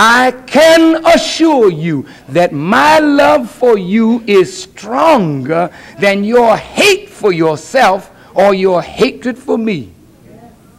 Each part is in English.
I can assure you that my love for you is stronger than your hate for yourself or your hatred for me.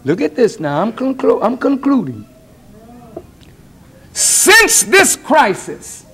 Look at this now. I'm, conclu- I'm concluding. Since this crisis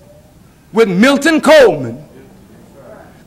with Milton Coleman,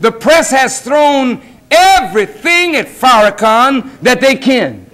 the press has thrown everything at Farrakhan that they can.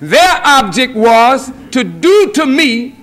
Their object was to do to me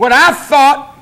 what I thought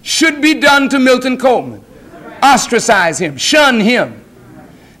should be done to Milton Coleman ostracize him, shun him.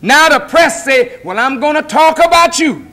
Now the press say, Well, I'm going to talk about you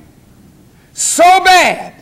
so bad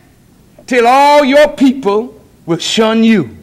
till all your people will shun you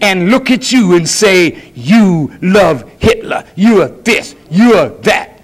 and look at you and say, You love Hitler, you are this, you are that.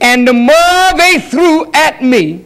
And the more they threw at me,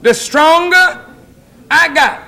the stronger I got.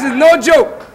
This is no joke.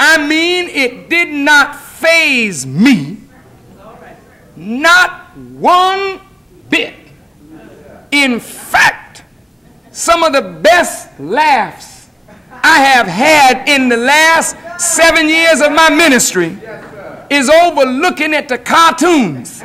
I mean, it did not faze me, not one bit. In fact, some of the best laughs I have had in the last seven years of my ministry is over looking at the cartoons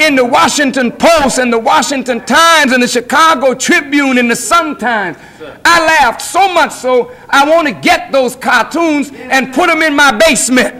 in the Washington Post and the Washington Times and the Chicago Tribune and the Sun Times. I laughed so much so I want to get those cartoons and put them in my basement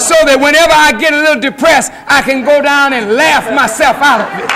so that whenever I get a little depressed, I can go down and laugh myself out of it.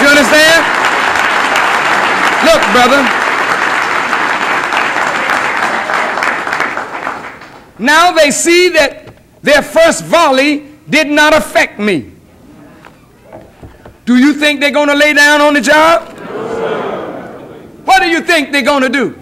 You understand? Look, brother. Now they see that their first volley did not affect me. Do you think they're going to lay down on the job? What do you think they're going to do?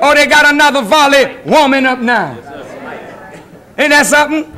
Oh, they got another volley warming up now. Ain't that something?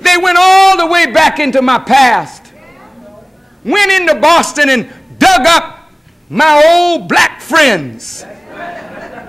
They went all the way back into my past. Went into Boston and dug up my old black friends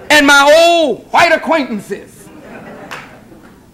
and my old white acquaintances.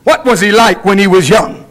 What was he like when he was young?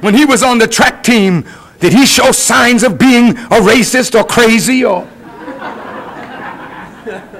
When he was on the track team did he show signs of being a racist or crazy or?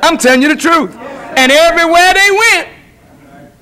I'm telling you the truth. And everywhere they went,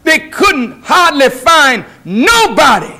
they couldn't hardly find nobody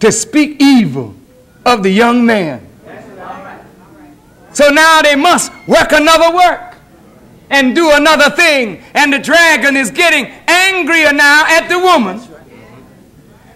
to speak evil of the young man. So now they must work another work and do another thing. And the dragon is getting angrier now at the woman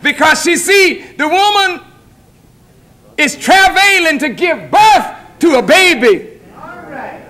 because she see the woman is travailing to give birth to a baby.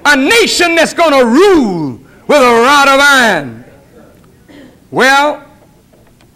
A nation that's going to rule with a rod of iron. Well,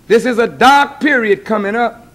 this is a dark period coming up.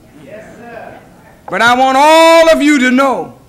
But I want all of you to know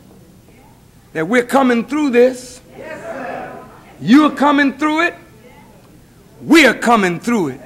that we're coming through this. You're coming through it. We're coming through it.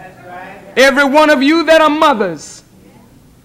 Every one of you that are mothers,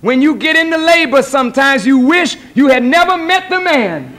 when you get into labor, sometimes you wish you had never met the man.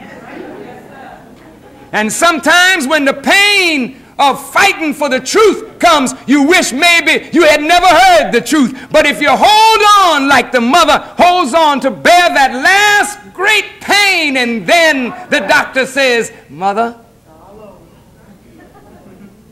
And sometimes when the pain of fighting for the truth comes, you wish maybe you had never heard the truth. But if you hold on like the mother holds on to bear that last great pain, and then the doctor says, Mother,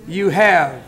you have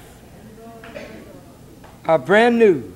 a brand new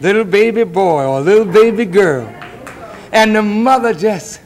little baby boy or little baby girl. And the mother just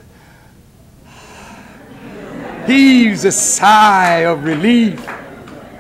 heaves a sigh of relief.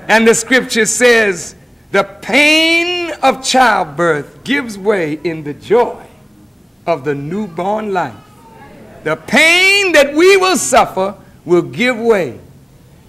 And the scripture says, the pain of childbirth gives way in the joy of the newborn life. The pain that we will suffer will give way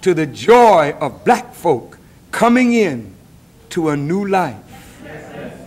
to the joy of black folk coming in to a new life.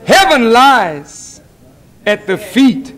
Heaven lies at the feet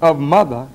of Mother.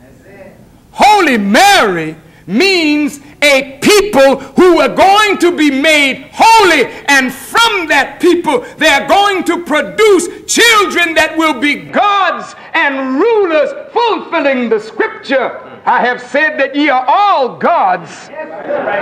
Holy Mary means a people who are going to be made holy, and from that people, they are going to produce children that will be gods and rulers, fulfilling the scripture. I have said that ye are all gods,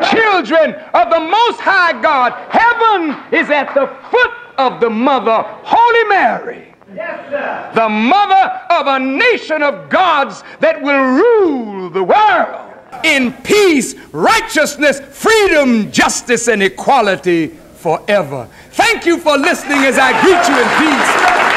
children of the Most High God. Heaven is at the foot of the mother, Holy Mary. Yes, the mother of a nation of gods that will rule the world in peace, righteousness, freedom, justice, and equality forever. Thank you for listening as I greet you in peace.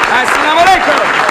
Assalamu alaikum.